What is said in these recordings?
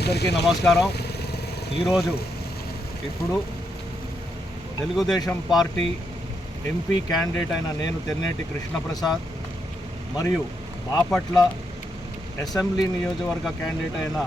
అందరికీ నమస్కారం. ఈరోజు ఇప్పుడు తెలుగుదేశం పార్టీ ఎంపీ క్యాండిడేట్ అయిన నేను తెన్నేటి కృష్ణప్రసాద్ మరియు బాపట్ల అసెంబ్లీ నియోజకవర్గ క్యాండిడేట్ అయిన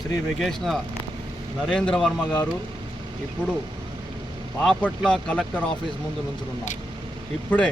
శ్రీ వెంకటేశ్న నరేంద్ర వర్మ గారు ఇప్పుడు బాపట్ల కలెక్టర్ ఆఫీస్ ముందు నుంచున్నాం ఇప్పుడే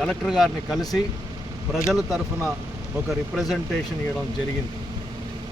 కలెక్టర్ గారిని కలిసి ప్రజల తరఫున ఒక రిప్రజెంటేషన్ ఇవ్వడం జరిగింది.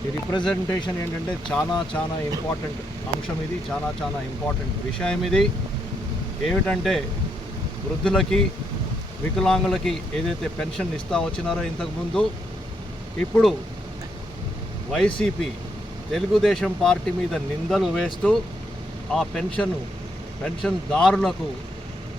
ఈ రిప్రజెంటేషన్ ఏంటంటే చాలా చాలా ఇంపార్టెంట్ అంశం ఇది చాలా చాలా ఇంపార్టెంట్ విషయం ఇది. ఏమిటంటే వృద్ధులకి వికలాంగులకి ఏదైతే పెన్షన్ ఇస్తా వచ్చినారో ఇంతకుముందు ఇప్పుడు వైసీపీ తెలుగుదేశం పార్టీ మీద నిందలు వేస్తూ ఆ పెన్షన్ పెన్షన్దారులకు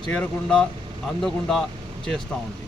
చేరకుండా అందకుండా చేస్తూ ఉంది.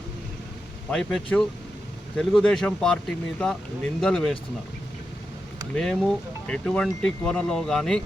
పైపెచ్చు తెలుగుదేశం పార్టీ మీద నిందలు వేస్తున్నారు. మేము ఎటువంటి కోణలో కానీ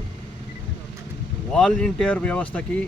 వాలంటీర్ వ్యవస్థకి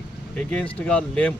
ఎగెన్స్ట్గా లేము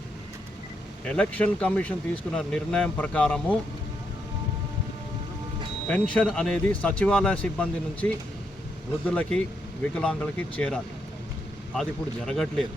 ఎలక్షన్ కమిషన్ తీసుకున్న నిర్ణయం ప్రకారము పెన్షన్ అనేది సచివాలయ సిబ్బంది నుంచి వృద్ధులకి వికలాంగులకి చేరాలి. అది ఇప్పుడు జరగట్లేదు.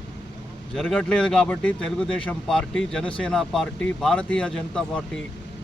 జరగట్లేదు కాబట్టి Telugu Desam party Janasena party Bharatiya Janata party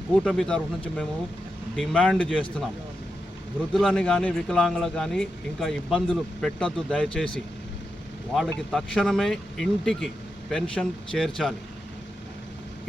కూటమి తరఫు నుంచి మేము డిమాండ్ చేస్తున్నాం. వృద్ధులని కానీ వికలాంగులు కానీ ఇంకా ఇబ్బందులు పెట్టద్దు దయచేసి. వాళ్ళకి తక్షణమే ఇంటికి పెన్షన్ చేర్చాలి.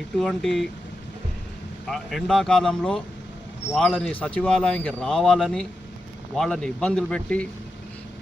ఇటువంటి ఎండాకాలంలో వాళ్ళని సచివాలయంకి రావాలని వాళ్ళని ఇబ్బందులు పెట్టి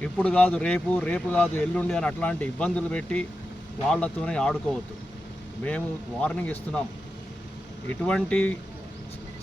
ఇప్పుడు కాదు రేపు రేపు కాదు ఎల్లుండి అని అట్లాంటి ఇబ్బందులు పెట్టి వాళ్ళతోనే ఆడుకోవద్దు. మేము వార్నింగ్ ఇస్తున్నాం. ఎటువంటి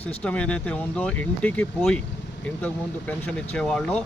సిస్టమ్ ఏదైతే ఉందో ఇంటికి పోయి ఇంతకుముందు పెన్షన్ ఇచ్చేవాళ్ళు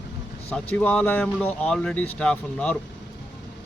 సచివాలయంలో ఆల్రెడీ స్టాఫ్ ఉన్నారు.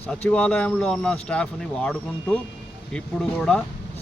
సచివాలయంలో ఉన్న స్టాఫ్ని వాడుకుంటూ ఇప్పుడు కూడా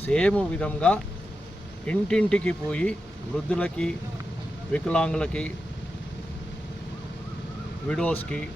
సేమ్ విధంగా ఇంటింటికి పోయి వృద్ధులకి వికలాంగులకి విడోస్కి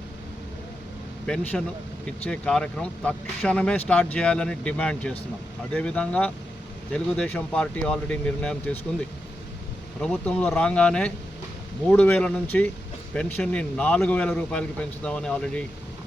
పెన్షన్ ఇచ్చే కార్యక్రమం తక్షణమే స్టార్ట్ చేయాలని డిమాండ్ చేస్తున్నాం. అదేవిధంగా తెలుగుదేశం పార్టీ ఆల్రెడీ నిర్ణయం తీసుకుంది. ప్రభుత్వంలో రాగానే మూడు వేల నుంచి పెన్షన్ని నాలుగు వేల రూపాయలకి పెంచుదామని ఆల్రెడీ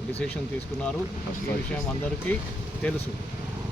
డిసిషన్ తీసుకున్నారు. ఈ విషయం అందరికీ తెలుసు.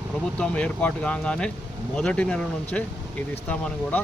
ప్రభుత్వం ఏర్పాటు కాగానే మొదటి నెల నుంచే ఇది ఇస్తామని కూడా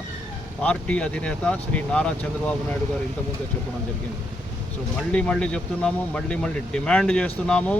పార్టీ అధినేత శ్రీ నారా చంద్రబాబు నాయుడు గారు ఇంతకుముందే చెప్పడం జరిగింది. సో మళ్ళీ మళ్ళీ చెప్తున్నాము మళ్ళీ మళ్ళీ డిమాండ్ చేస్తున్నాము.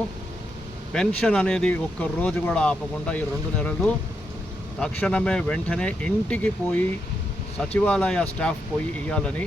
పెన్షన్ అనేది ఒక్క రోజు కూడా ఆపకుండా ఈ రెండు నెలలు తక్షణమే వెంటనే ఇంటికి పోయి సచివాలయ స్టాఫ్ పోయి ఇవ్వాలని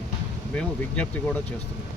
మేము విజ్ఞప్తి కూడా చేస్తున్నాం.